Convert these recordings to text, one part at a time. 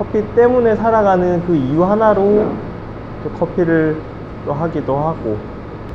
커피 때문에 살아가는 그 이유 하나로 또 커피를 또 하기도 하고.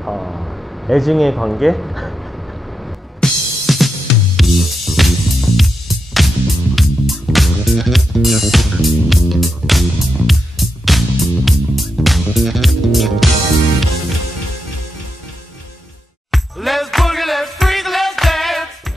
어, 애증의 관계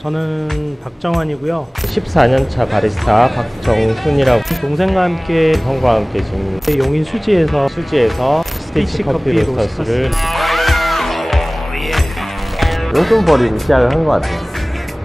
저는 박정환이고요. 14년차 바리스타 박정순이라고. 동생과 함께 형과 함께 지금 용인 수지에서 수지에서 스티치 커피 로스터스를 용돈 버리고 시작을 한 것 같아요.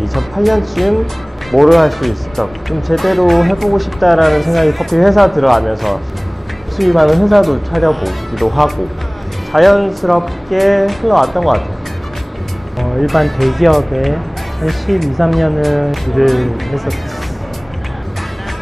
2008년쯤 뭐를 할 수 있을까? 좀 제대로 해보고 싶다라는 생각이 커피 회사 들어가면서 수입하는 회사도 차려보기도 하고 자연스럽게 흘러왔던 것 같아요. 어, 일반 대기업에 한 12, 13년을 일을 했었어요.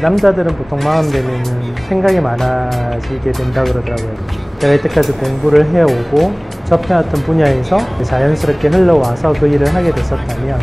남자들은 보통 마음 되면은 생각이 많아지게 된다 그러더라고요. 내가 이때까지 공부를 해오고 접해왔던 분야에서 자연스럽게 흘러와서 그 일을 하게 됐었다면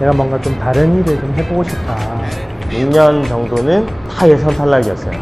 내가 뭔가 좀 다른 일을 좀 해보고 싶다. 6년 정도는 다 예선 탈락이었어요.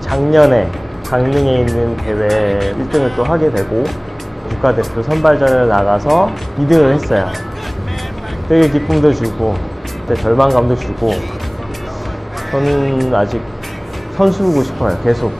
작년에 강릉에 있는 대회 1등을 또 하게 되고 국가대표 선발전을 나가서 2등을 했어요. 되게 기쁨도 주고 그때 절망감도 주고 저는 아직 선수고 싶어요. 계속.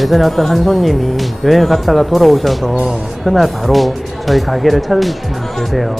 예전에 어떤 한 손님이 여행을 갔다가 돌아오셔서 그날 바로 저희 가게를 찾아주신 분이 계세요.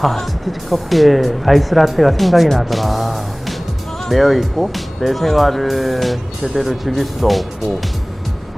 아, 스티치 커피의 아이스 라떼가 생각이 나더라. 매여 있고 내 생활을 제대로 즐길 수도 없고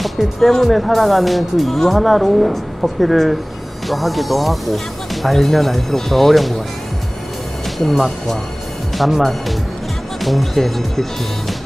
커피 때문에 살아가는 그 이유 하나로 커피를 또 하기도 하고 알면 알수록 더 어려운 것 같아요. 끝맛과 단맛을 동시에 느낄 수 있는.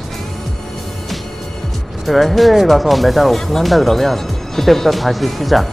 제가 해외에 가서 매장 오픈한다 그러면 그때부터 다시 시작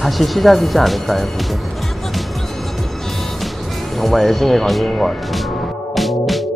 다시 시작이지 않을까요 그게 정말 애증의 관계인 것 같아요